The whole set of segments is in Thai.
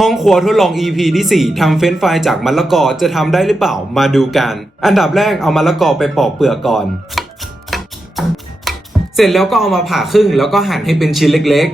ห้องครัวทดลอง EP ที่ 4ทำเฟรนช์ฟรายจากมะละกอจะทำได้หรือเปล่ามาดูกัน อันดับแรกเอามะละกอไปปอกเปลือกก่อน เสร็จแล้วก็เอามาผ่าครึ่งแล้วก็หั่นให้เป็นชิ้นเล็ก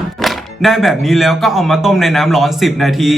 ๆ ได้แบบนี้แล้วก็เอามาต้มในน้ำร้อน 10 นาที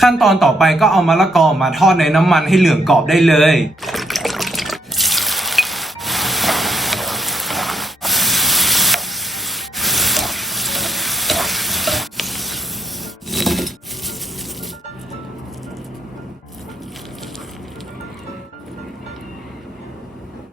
ขั้นตอนต่อไปก็เอามะละกอมาทอดในน้ำมันให้เหลืองกรอบได้เลย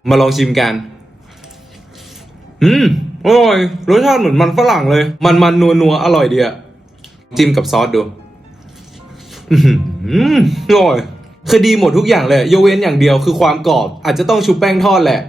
มาลองชิมกัน อืมอร่อยรสชาติเหมือนมันฝรั่งเลย มันมันนัวนัวอร่อยดีอะจิ้มกับซอสดู อืมอร่อยคือดีหมดทุกอย่างเลยยกเว้นอย่างเดียวคือความกรอบ อาจจะต้องชุบแป้งทอดแหละ